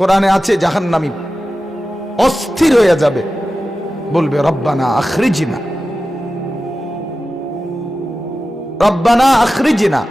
কোরআনে আছে, জাহান্নামী অস্থির হয়ে যাবে। বলবে, রব্বানা আখরিজিনা। রব্বানা আখরিজিনা।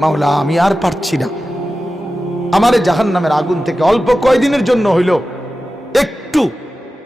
মাওলা, আমি আর পারছি না। আমার জাহান নামের আগুন থেকে অল্প কয়দিনের জন্য হইল একটু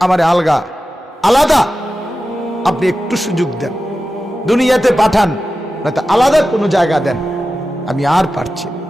আমারে আলগা, আলাদা আপনি একটু সুযোগ দেন। দুনিয়াতে পাঠান, নয়তো আলাদা কোনো জায়গা দেন। আমি আর পারছি না।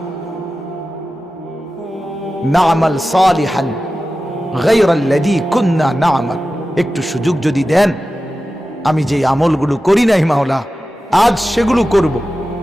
নামাল সালিহান গায়রাল্লাযী কুন্না নামাল। একটু সুযোগ যদি দেন, আমি যে আমলগুলো করি নাই মাওলা, আজ সেগুলো করব।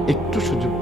একটু সুযোগ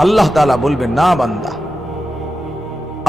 আল্লাহ তাআলা বলবেন, না বান্দা,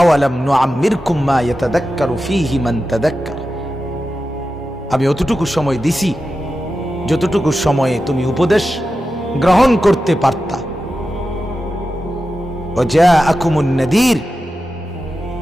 আওয়ালাম নুআম্মিরকুম মা ইয়াতাদাক্কারু ফীহি মান তাদাক্কার। আমি অতটুকু সময় দিছি, যতটুকু সময়ে তুমি উপদেশ গ্রহণ করতে পারতা।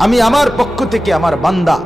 আমি আমার পক্ষ থেকে আমার বান্দা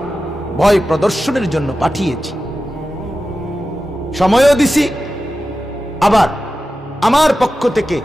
ভয় প্রদর্শনের জন্য পাঠিয়েছি। সময়ও দিছি, আবার আমার পক্ষ থেকে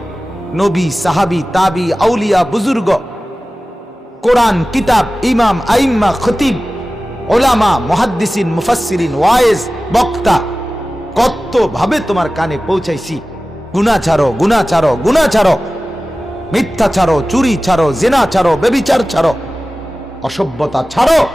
নবী, সাহাবি, তাবি, আউলিয়া, বুজুর্গ, কোরআন, কিতাব, ইমাম, আইম্মা, খতিব, ওলামা, মুহাদ্দিসিন, মুফাসসিরিন ওয়াইজ বক্তা কত ভাবে তোমার কানে পৌঁছাইছি। গুনা ছাড়ো গুনা ছাড়ো গুনা ছাড়ো। মিথ্যা ছাড়ো, চুরি ছাড়ো, জেনা ছাড়ো বেবিচার ছাড়ো, অসভ্যতা ছাড়ো,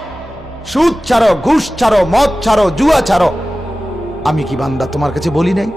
সুদ ছাড়ো, ঘুষ ছাড়ো, মদ ছাড়ো, জুয়া ছাড়ো। আমি কি বান্দা তোমার কাছে বলি নাই?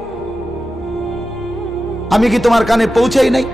আমি কি তোমার কানে পৌঁছাই নাই?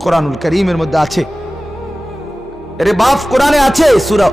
কোরআনুল করিমের মধ্যে আছে। এরে বাপ, কোরআনে আছে সুরা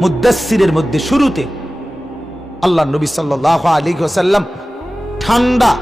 মুদাসসিরের মধ্যে শুরুতে। আল্লাহ নবী সাল্লাল্লাহু আলাইহি ওয়াসাল্লাম ঠান্ডা,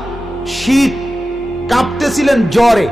শীত, কাঁপতেছিলেন জ্বরে।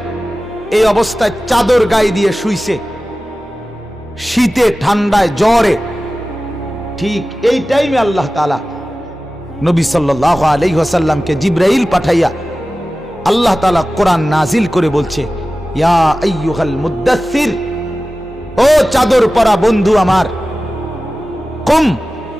এই অবস্থায় চাদর গায়ে দিয়ে শুইছে। শীতে, ঠান্ডায়, জ্বরে। ঠিক এই টাইমে আল্লাহ তাআলা নবী সাল্লাল্লাহু আলাইহি ওয়াসাল্লামকে জিব্রাইল পাঠাইয়া আল্লাহ তাআলা কোরআন নাজিল করে বলছে ও চাদর পরা বন্ধু আমার, কুম,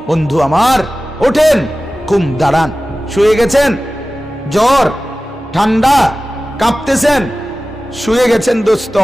বন্ধু আমার, ওঠেন, কুম, দাঁড়ান, শুয়ে গেছেন, জ্বর, ঠান্ডা, কাঁপতেছেন শুয়ে গেছেন দোস্ত।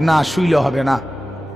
না, শুইলে হবে না।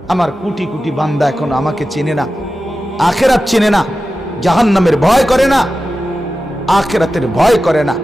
আমার কুটি কুটি বান্দা এখন আমাকে চেনে না। আখেরাত চেনে না। জাহান্নামের ভয় করে না। আখেরাতের ভয় করে না।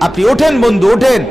আপনি ওঠেন বন্ধু, ওঠেন।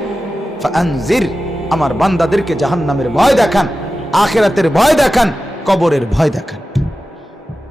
আমার বান্দাদেরকে জাহান্নামের ভয় দেখান। আখেরাতের ভয় দেখান, কবরের ভয় দেখান।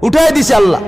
উঠাই দিছে আল্লাহ।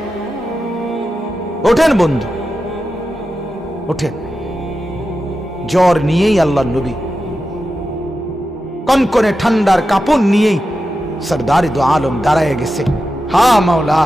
ওঠেন বন্ধু। ওঠেন। জ্বর নিয়েই আল্লাহ নবী। কনকনে ঠান্ডার কাপড় নিয়েই সরদারি দো আলম দাঁড়ায় গেছে। হা, মাওলা,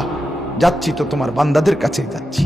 যাচ্ছি তো তোমার বান্দাদের কাছে যাচ্ছি।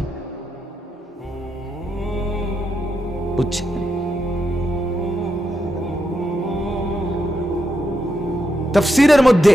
তফসিরের মধ্যে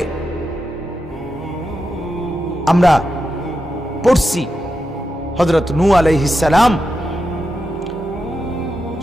আমরা পড়ছি হজরত নু আলাইহিসালাম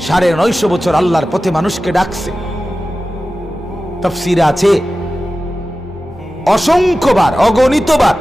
সাড়ে নয়শো বছর আল্লাহর পথে মানুষকে ডাকছে। তফসিরে আছে, অসংখ্যবার, অগণিতবার,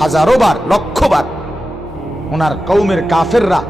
হাজারোবার, লক্ষবার ওনার কৌমের কাফেররা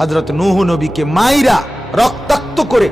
হজরত নুহ নবীকে মাইরা রক্তাক্ত করে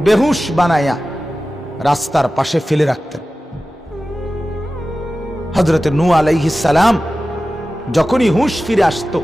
বেহুশ বানায়া রাস্তার পাশে ফেলে রাখতেন। হজরত নু আলাইহিসালাম যখনই হুঁশ ফিরে আসতো,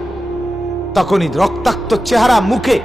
তখনই রক্তাক্ত চেহারা মুখে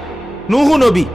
নুহু নবী,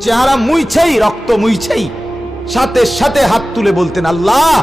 চেহারা মুইছেই, রক্ত মুইছেই সাথে সাথে হাত তুলে বলতেন, আল্লাহ,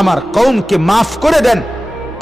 আমার কৌমকে মাফ করে দেন,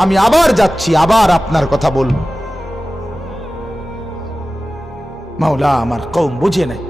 আমি আবার যাচ্ছি, আবার আপনার কথা বলব। মাওলা, আমার কৌম বুঝে নাই।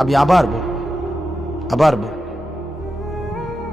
আমি আবার বল আবার বল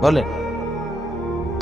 বলেন,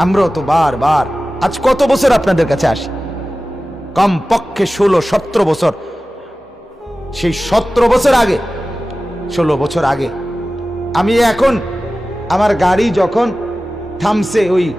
আমরাও তো বারবার আজ কত বছর আপনাদের কাছে আসি? কম পক্ষে ষোলো, সতেরো বছর। সেই সতেরো বছর আগে, ষোলো বছর আগে, আমি এখন আমার গাড়ি যখন থামছে ওই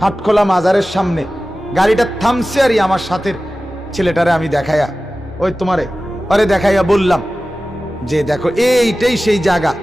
হাটখোলা মাজারের সামনে, গাড়িটা থামছে আরই আমার সাথের ছেলেটারে আমি দেখাইয়া, ওই তোমারে আরে দেখাইয়া বললাম যে দেখো, এইটাই সেই জায়গা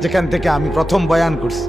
যেখান থেকে আমি প্রথম বয়ান করছি।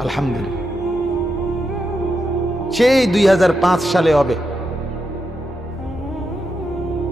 আলহামদুলিল্লাহ। সেই দুই হাজার পাঁচ সালে হবে।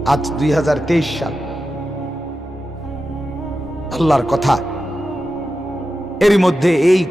আজ দুই হাজার তেইশ সাল। আল্লাহর কথা। এর মধ্যে এই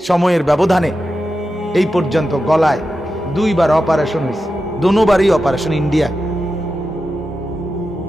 সময়ের ব্যবধানে এই পর্যন্ত গলায় দুইবার অপারেশন হয়েছে। দোনোবারই অপারেশন ইন্ডিয়া।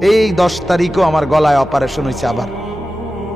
এই দশ তারিখও আমার গলায় অপারেশন হয়েছে আবার।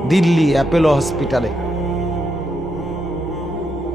দিল্লি অ্যাপেলো হসপিটালে।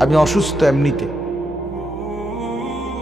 আমি অসুস্থ এমনিতে।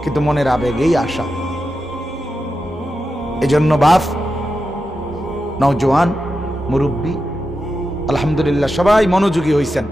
কিন্তু মনের আবেগেই আশা। এজন্য বাপ নওজোয়ান, মুরব্বী, আলহামদুলিল্লাহ, সবাই মনোযোগী হয়েছেন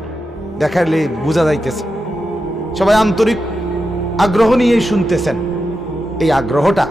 দেখালে বোঝা যাইতেছে। সবাই আন্তরিক আগ্রহ নিয়েই শুনতেছেন। এই আগ্রহটা,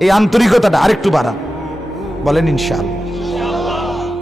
এই আন্তরিকতাটা আরেকটু বাড়ান। বলেন ইনশাল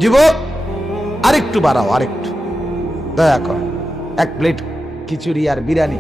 যুবক, আরেকটু বাড়াও, আরেকটু। দয়া কর। এক প্লেট খিচুড়ি আর বিরিয়ানি।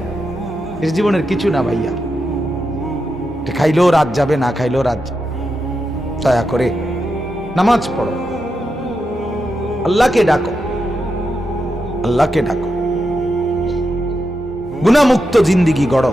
এর জীবনের কিছু না ভাইয়া। খাইলেও রাত যাবে, না খাইলেও রাত যাবে। দয়া করে। নামাজ পড়ো। আল্লাহকে ডাকো। আল্লাহকে ডাকো। গুণামুক্ত জিন্দিগি গড়।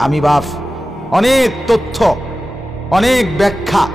আমি বাপ, অনেক তথ্য, অনেক ব্যাখ্যা,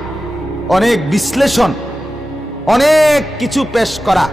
অনেক বিশ্লেষণ, অনেক কিছু পেশ করা।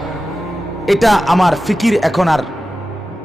এটা আমার ফিকির এখন আর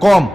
কম।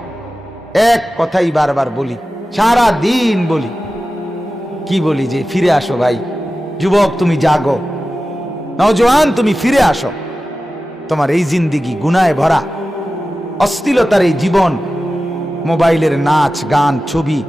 এক কথাই বারবার বলি, সারা দিন বলি। কি বলি যে ফিরে আসো ভাই, যুবক তুমি জাগো। নওজোয়ান তুমি ফিরে আসো। তোমার এই জিন্দিগি গুনায় ভরা। অস্থিলতার এই জীবন, মোবাইলের নাচ, গান, ছবি,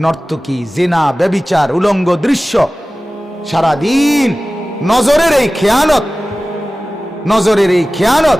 নর্তকী, জেনা, ব্যবিচার, উলঙ্গ দৃশ্য, সারাদিন নজরের এই খেয়ানত, নজরের এই খেয়ানত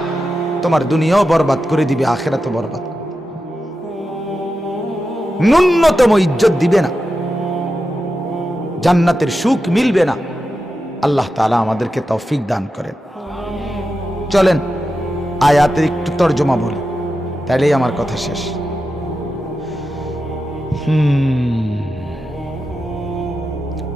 তোমার দুনিয়াও বরবাদ করে দিবে, আখেরাতও বরবাদ ন্যূনতম ইজ্জত দিবে না। জান্নাতের সুখ মিলবে না। আল্লাহ তাআলা আমাদেরকে তৌফিক দান করেন। চলেন, আয়াতের একটু তর্জমা বলি। তাইলেই আমার কথা শেষ।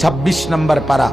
ছাব্বিশ নম্বর পারা,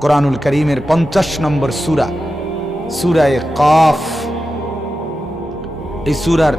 কোরআনুল করিমের পঞ্চাশ নম্বর সুরা, সুরায় কফ। এই সুরার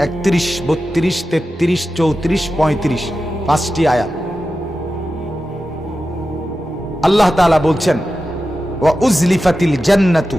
একত্রিশ, বত্রিশ, তেত্রিশ, চৌত্রিশ, পঁয়ত্রিশ, পাঁচটি আয়াত। আল্লাহ তাআলা বলছেন, ওয়া উজলিফাতিল জান্নাতু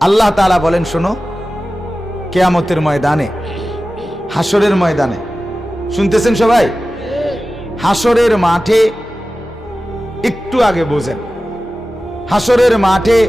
আল্লাহ তাআলা বলেন, শোনো, কেয়ামতের ময়দানে হাসরের ময়দানে, শুনতেছেন সবাই? হাসরের মাঠে একটু আগে বোঝেন হাসরের মাঠে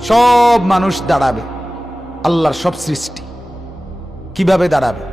সব মানুষ দাঁড়াবে, আল্লাহর সব সৃষ্টি। কীভাবে দাঁড়াবে?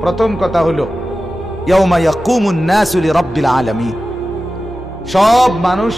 প্রথম কথা হলো, ইয়াউমা ইয়াকুমুন নাসু লিরাব্বিল সব মানুষ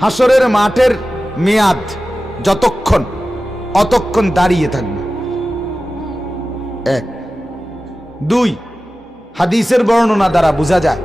হাসরের মাঠের মেয়াদ যতক্ষণ, অতক্ষণ দাঁড়িয়ে থাকবে। এক। দুই, হাদিসের বর্ণনা দ্বারা বোঝা যায়,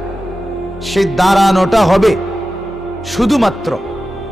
সেই দাঁড়ানোটা হবে শুধুমাত্র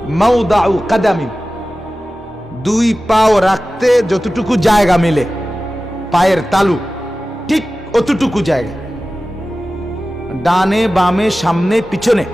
মাউদাউ কাদামিন। দুই পাও রাখতে যতটুকু জায়গা মেলে, পায়ের তালু ঠিক অতটুকু জায়গা। ডানে, বামে, সামনে, পিছনে।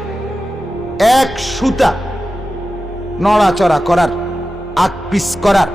এক সুতা নড়াচড়া করার আকপিস করার,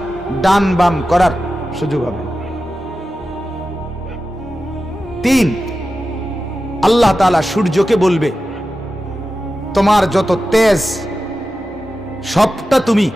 ডান বাম করার সুযোগ হবে। তিন, আল্লাহ তালা সূর্যকে বলবে, তোমার যত তেজ, সবটা তুমি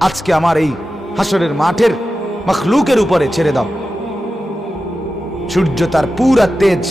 আজকে আমার এই হাসরের মাঠের মখলুকের উপরে ছেড়ে দাও। সূর্য তার পুরা তেজ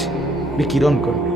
বিকিরণ করবে।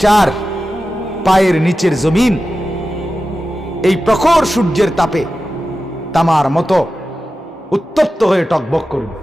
চার পায়ের নিচের জমিন, এই প্রখর সূর্যের তাপে তামার মতো উত্তপ্ত হয়ে টকবক করবে।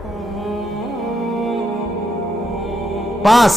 পাঁচ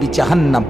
বিজাহান্নাম।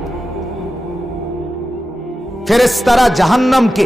ফেরেশতারা জাহান্নামকে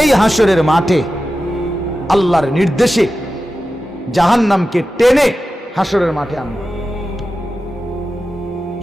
এই হাসরের মাঠে আল্লাহর নির্দেশে জাহান্নামকে টেনে হাসরের মাঠে আনবে।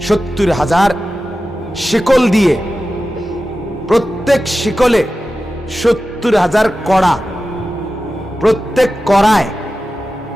সত্তর হাজার শিকল দিয়ে, প্রত্যেক শিকলে সত্তর হাজার কড়া, প্রত্যেক কড়ায়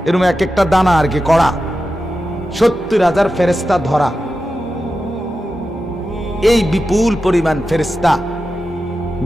এরকম এক একটা দানা আর কি কড়া, সত্তর হাজার ফেরেস্তা ধরা। এই বিপুল পরিমাণ ফেরেস্তা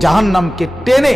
জাহান নামকে টেনে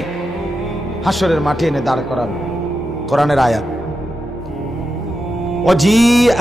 হাসরের মাঠে এনে দাঁড় করাবে কোরআনের আয়াত।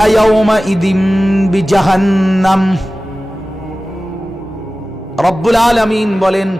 আয়াউমা ইদিম বিজাহান্নাম রব্বুল আলামিন বলেন,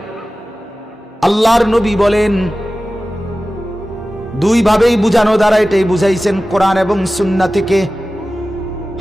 আল্লাহর নবী বলেন, দুই ভাবেই বুঝানো দ্বারা এটাই বুঝাইছেন কোরআন এবং সুন্না থেকে।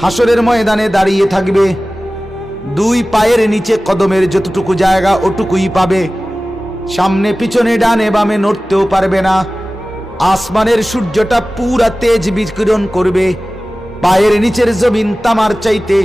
হাসরের ময়দানে দাঁড়িয়ে থাকবে, দুই পায়ের নিচে কদমের যতটুকু জায়গা ওটুকুই পাবে। সামনে পিছনে ডানে বামে নড়তেও পারবে না। আসমানের সূর্যটা পুরা তেজ বিকিরণ করবে। পায়ের নিচের জমিন তামার চাইতে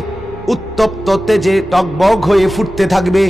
উত্তপ্ত তেজে টকবক হয়ে ফুটতে থাকবে।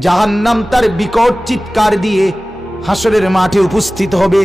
জাহান্নাম তার বিকট চিৎকার দিয়ে হাসরের মাঠে উপস্থিত হবে।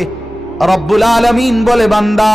রব্বুল আলামিন বলে, বান্দা,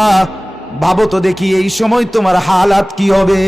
ভাবো তো দেখি এই সময় তোমার হালাত কি হবে।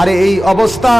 আরে এই অবস্থা,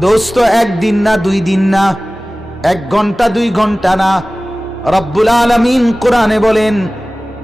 দোস্ত, একদিন না, দুই দিন না, এক ঘণ্টা, দুই ঘণ্টা না। রব্বুল আলামিন কোরআনে বলেন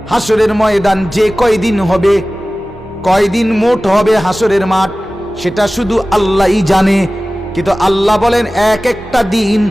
হাসরের ময়দান যে কয়দিন হবে, কয়দিন মোট হবে হাসরের মাঠ, সেটা শুধু আল্লাহই জানে। কিন্তু আল্লাহ বলেন, এক একটা দিন,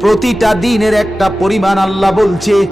প্রতিটা দিনের একটা পরিমাণ আল্লাহ বলছে,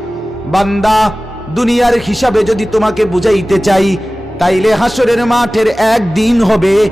বান্দা, দুনিয়ার হিসাবে যদি তোমাকে বুঝাইতে চাই, তাইলে হাসরের মাঠের একদিন হবে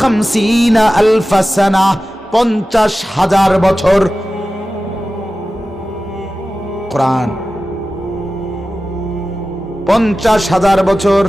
খামসিনা আলফা সানা, পঞ্চাশ হাজার বছর। কোরআন পঞ্চাশ হাজার বছর?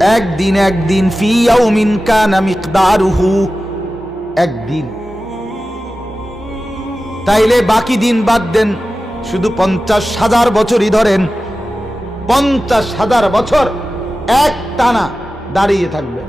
একদিন একদিন ফি ইয়াউমিন কানা মিকদারুহু। একদিন। তাইলে বাকি দিন বাদ দেন, শুধু পঞ্চাশ হাজার বছরই ধরেন। পঞ্চাশ হাজার বছর এক টানা দাঁড়িয়ে থাকবে।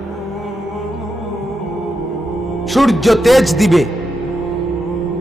সূর্য তেজ দিবে,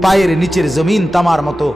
পায়ের নিচের জমিন তামার মতো।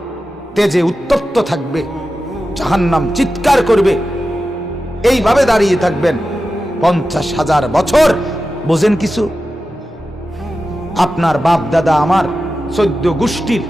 তেজে উত্তপ্ত থাকবে, জাহান্নাম চিৎকার করবে। এইভাবে দাঁড়িয়ে থাকবেন পঞ্চাশ হাজার বছর। বোঝেন কিছু? আপনার বাপ দাদা আমার চোদ্দ গোষ্ঠীর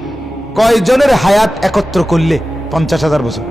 কয়জনের হায়াত একত্র করলে পঞ্চাশ হাজার বছর?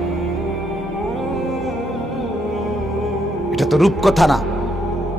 এটা তো রূপকথা না,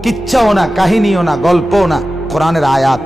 কিচ্ছাও না, কাহিনীও না, গল্পও না, কোরআনের আয়াত।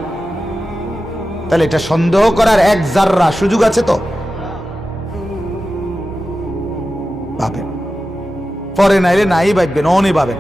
তাহলে এটা সন্দেহ করার এক জাররা সুযোগ আছে তো? ভাবেন। পরে নাইলে নাই ভাববেন, অনে ভাবেন।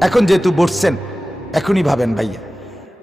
এখন যেহেতু বসছেন, এখনই ভাবেন ভাইয়া।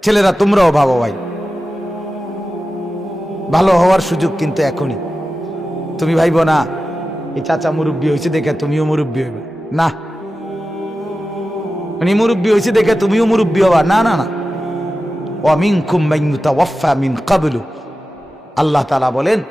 ছেলেরা তোমরাও ভাবো ভাই। ভালো হওয়ার সুযোগ কিন্তু এখনই। তুমি ভাইব না, এই চাচা মুরব্বী হয়েছে দেখে তুমিও মুরব্বী হইবে। না। উনি মুরব্বী হয়েছে দেখে তুমিও মুরব্বী হবা। না না না। ওয়ামিনকুম মাইয়ুতাওয়াফা মিন কাবলু। আল্লাহ তালা বলেন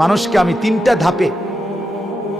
মানুষকে আমি তিনটা ধাপে,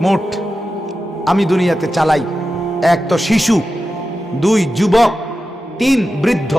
মোট আমি দুনিয়াতে চালাই। এক তো শিশু, দুই যুবক, তিন বৃদ্ধ।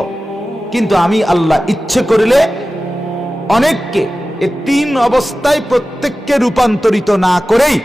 কিন্তু আমি আল্লাহ ইচ্ছে করলে অনেককে এ তিন অবস্থায় প্রত্যেককে রূপান্তরিত না করেই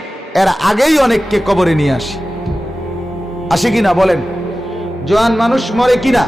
এর আগেই অনেককে কবরে নিয়ে আসি। আসে কিনা বলেন? জোয়ান মানুষ মরে কিনা?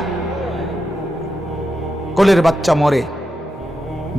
কোলের বাচ্চা মরে,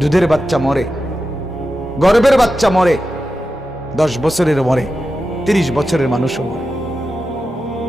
দুধের বাচ্চা মরে। গর্বের বাচ্চা মরে, দশ বছরের মরে, তিরিশ বছরের মানুষও মরে।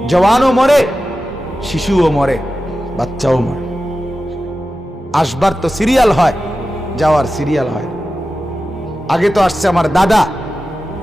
জওয়ানও মরে, শিশুও মরে, বাচ্চাও মরে। আসবার তো সিরিয়াল হয়, যাওয়ার সিরিয়াল হয়। আগে তো আসছে আমার দাদা,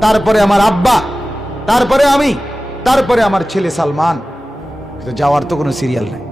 তারপরে আমার আব্বা, তারপরে আমি, তারপরে আমার ছেলে সালমান। কিন্তু যাওয়ার তো কোনো সিরিয়াল নাই।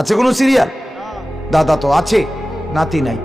আছে কোনো সিরিয়াল? দাদা তো আছে, নাতি নাই।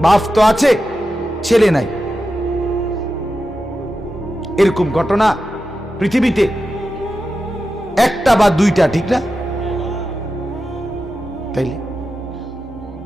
বাপ তো আছে, ছেলে নাই। এরকম ঘটনা পৃথিবীতে একটা বা দুইটা, ঠিক না? তাইলে,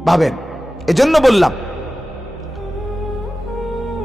ভাবেন, এজন্য বললাম,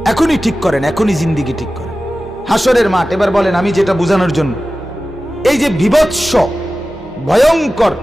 এখনই ঠিক করেন, এখনই জিন্দিগি ঠিক করেন। হাসরের মাঠ, এবার বলেন, আমি যেটা বোঝানোর জন্য, এই যে বিভৎস, ভয়ঙ্কর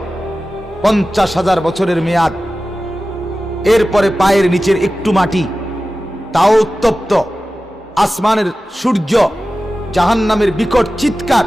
পঞ্চাশ হাজার বছরের মেয়াদ এরপরে পায়ের নিচের একটু মাটি, তাও উত্তপ্ত। আসমানের সূর্য, জাহান্নামের বিকট চিৎকার,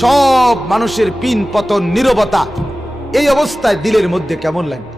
সব মানুষের পিন পতন নীরবতা। এই অবস্থায় দিলের মধ্যে কেমন লাগবে?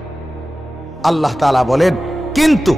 আল্লাহ তালা বলেন, কিন্তু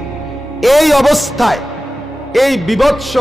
এই অবস্থায় এই বিভৎস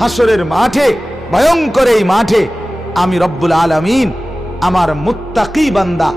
হাসরের মাঠে, ভয়ঙ্কর এই মাঠে আমি রব্বুল আলামিন, আমার মুত্তাকি বান্দা,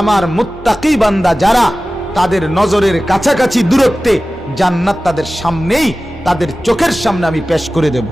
আমার মুত্তাকি বান্দা যারা তাদের নজরের কাছাকাছি দূরত্বে জান্নাত তাদের সামনেই, তাদের চোখের সামনে আমি পেশ করে দেব।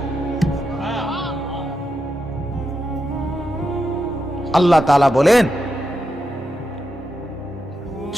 আল্লাহ তালা বলেন,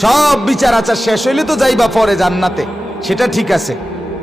সব বিচার আচার শেষ হইলে তো যাইবা পরে জান্নাতে, সেটা ঠিক আছে।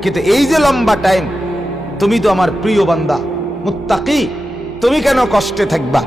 কিন্তু এই যে লম্বা টাইম, তুমি তো আমার প্রিয় বান্দা, মুত্তাকি, তুমি কেন কষ্টে থাকবা?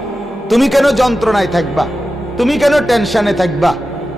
তুমি কেন যন্ত্রণায় থাকবা? তুমি কেন টেনশনে থাকবা?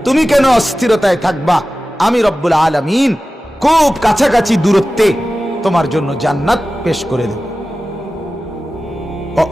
তুমি কেন অস্থিরতায় থাকবা? আমি রব্বুল আলামিন খুব কাছাকাছি দূরত্বে তোমার জন্য জান্নাত পেশ করে দেব।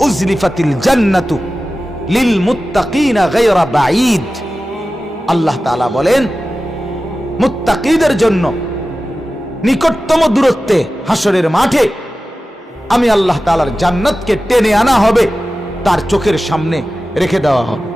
উজলিফাতিল জান্নাতু লিল মুত্তাকিনা গায়রা বাঈদ। আল্লাহ তাআলা বলেন, মুত্তাকিদের জন্য নিকটতম দূরত্বে হাসরের মাঠে আমি আল্লাহ তাআলার জান্নাতকে টেনে আনা হবে, তার চোখের সামনে রেখে দেওয়া হবে।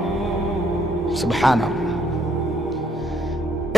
সুবহানাল্লাহ।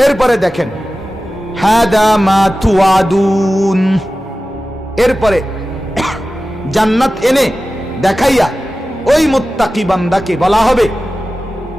এরপরে দেখেন এরপরে জান্নাত এনে দেখাইয়া ওই মুত্তাকি বান্দাকে বলা হবে,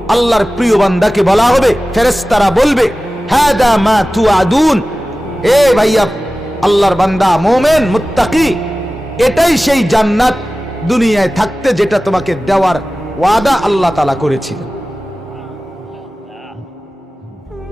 আল্লাহর প্রিয় বান্দাকে বলা হবে ফেরেস্তারা বলবে, হাদা মা তুয়াদুন এ ভাইয়া, আল্লাহর বান্দা, মোমেন, মুত্তাকি, এটাই সেই জান্নাত দুনিয়ায় থাকতে যেটা তোমাকে দেওয়ার ওয়াদা আল্লাহ তালা করেছিলেন।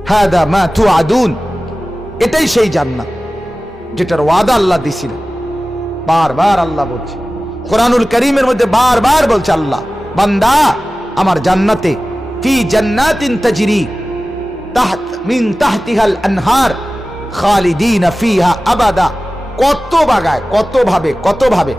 হাদা মা তুয়াদুন এটাই সেই জান্নাত, যেটার ওয়াদা আল্লাহ দিছিলেন বারবার আল্লাহ বলছে, কোরআনুল করিমের মধ্যে বারবার বলছে আল্লাহ, বান্দা, আমার জান্নাতে, ফি জান্নাতিন তাজরি, তাহত, মিন তাহতিহাল আনহার, খালিদিন ফিহা আবাদা। কত বাগায়, কত ভাবে কত ভাবে।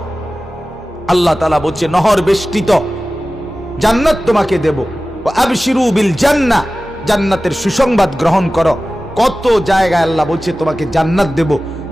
আল্লাহ তাআলা বলছে, নহর বেষ্টিত, জান্নাত তোমাকে দেব। আবশিরু বিল জান্নাহ জান্নাতের সুসংবাদ গ্রহণ করো। কত জায়গায় আল্লাহ বলছে, তোমাকে জান্নাত দেব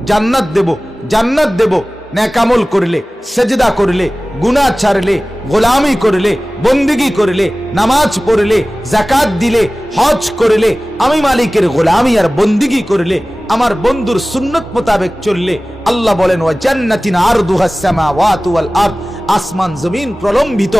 জান্নাত দেব জান্নাত দেব। ন্যাকামল করলে, সেজদা করলে, গুনাহ ছাড়লে, গোলামি করলে, বন্দিগি করলে, নামাজ পড়লে জাকাত দিলে, হজ করলে, আমি মালিকের গোলামি আর বন্দিগি করলে, আমার বন্ধুর সুন্নত মোতাবেক চললে, আল্লাহ বলেন, ওয়া জান্নাতিন আরদুহাস সামাওয়াতু ওয়াল আরদ। আসমান, জমিন প্রলম্বিত।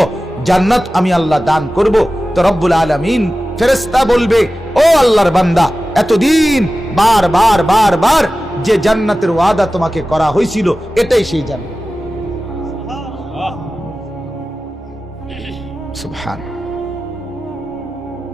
জান্নাত আমি আল্লাহ দান করব। তো রব্বুল আলামিন ফেরেশতা বলবে, ও আল্লাহর বান্দা, এতদিন বার বার বার বার যে জান্নাতের ওয়াদা তোমাকে করা হয়েছিল, এটাই সেই জান্নাত।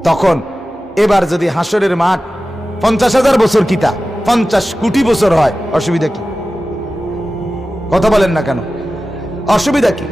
তখন এবার যদি হাসরের মাঠ পঞ্চাশ হাজার বছর কিতা, পঞ্চাশ কোটি বছর হয়, অসুবিধা কি? কথা বলেন না কেন? অসুবিধা কি?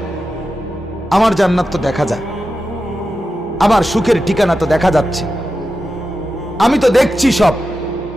আমার জান্নাত তো দেখা যায়। আমার সুখের ঠিকানা তো দেখা যাচ্ছে। আমি তো দেখছি সব।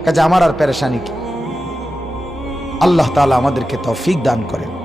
কাজে আমার আর পেরেশানি কি? আল্লাহ তালা আমাদেরকে তফিক দান করেন।